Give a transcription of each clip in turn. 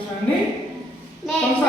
అంశాన్ని కొంత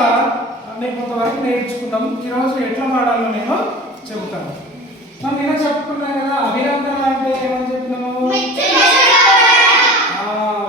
నేను కొంతవరకు నేర్చుకున్నాము. ఈరోజు ఎట్లా వాడాలో నేను చెబుతాను. మనం నిన్న చెప్పుకున్నాం కదా అభినందన అంటే ఏమని చెప్పినాము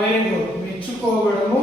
వెరీ గుడ్ మెచ్చుకోవడము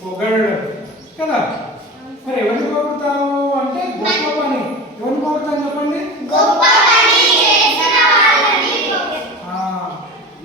పొగడడం కదా? మరి ఎవరిని పొగుడతావు అంటే గొప్ప పని. ఎవరిని పొగుడతాను చెప్పండి?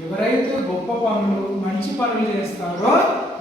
ఎవరైతే గొప్ప పనులు మంచి పనులు చేస్తారో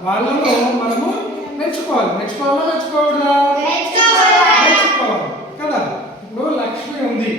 వాళ్ళను మనము మెచ్చుకోవాలి మెచ్చుకోవాలా మెచ్చుకోవద్దా మెచ్చుకోవాలి కదా? ఇప్పుడు లక్ష్మి ఉంది.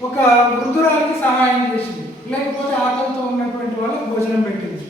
ఒక వృద్ధురాలికి సహాయం చేసింది. లేకపోతే ఆకలితో ఉన్నటువంటి వాళ్ళకి భోజనం పెట్టింది.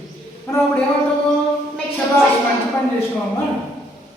మనం అప్పుడు ఏమంటాము శబాష్ మంచి పని చేసినామమ్మా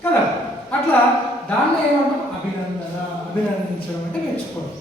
కదా? అట్లా దాన్ని ఏమంటాం అభినందన అభినందించడం అంటే మెచ్చుకోవడం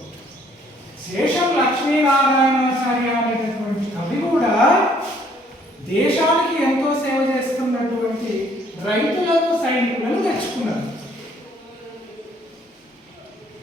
శేషం లక్ష్మీనారాయణాచార్య అనేటటువంటి కవి కూడా సైనికులను తెచ్చుకున్నారు.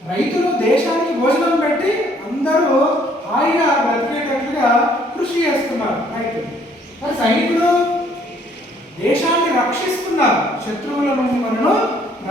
రైతులు దేశానికి భోజనం పెట్టి అందరూ హాయిగా బ్రతికేటట్లుగా కృషి చేస్తున్నారు రైతులు. మరి సైనికులు దేశాన్ని రక్షిస్తున్నారు. శత్రువుల నుండి మనను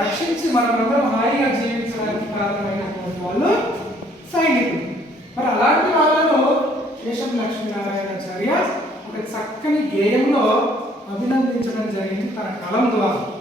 రక్షించి మనందరం హాయిగా జీవించడానికి కారణమైనటువంటి వాళ్ళు సైనికులు. మరి అలాంటి వాళ్ళను శేషం లక్ష్మీనారాయణాచార్య ఒక చక్కని గేయంలో అభినందించడం జరిగింది. తన కలం ద్వారా.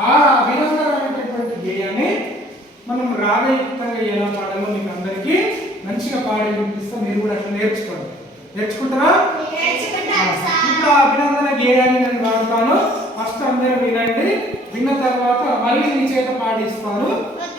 ఆ అభినందన అనేటటువంటి గేయాన్ని మనం రాగయుక్తంగా ఎలా పాడాలో మీకు అందరికీ మంచిగా పాడి వినిపిస్తే మీరు కూడా అట్లా నేర్చుకోండి. నేర్చుకుంటారా? ఇప్పుడు ఆ అభినందన గేయాన్ని నేను పాడతాను ఫస్ట్ అందరూ వినండి. విన్న తర్వాత మళ్ళీ మీ చేత పాడిస్తాను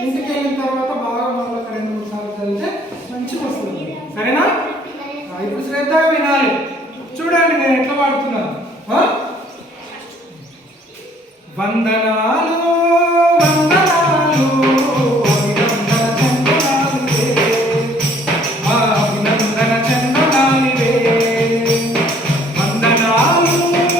ఇంటికి వెళ్ళిన తర్వాత బాగా మళ్ళీ ఒక రెండు మూడు సార్లు చదివితే మంచిగా వస్తుంది సరేనా ఆ, ఇప్పుడు శ్రద్ధగా వినాలి చూడండి నేను ఎట్లా పాడుతున్నాను ఆ? వందనాలు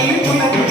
tempo e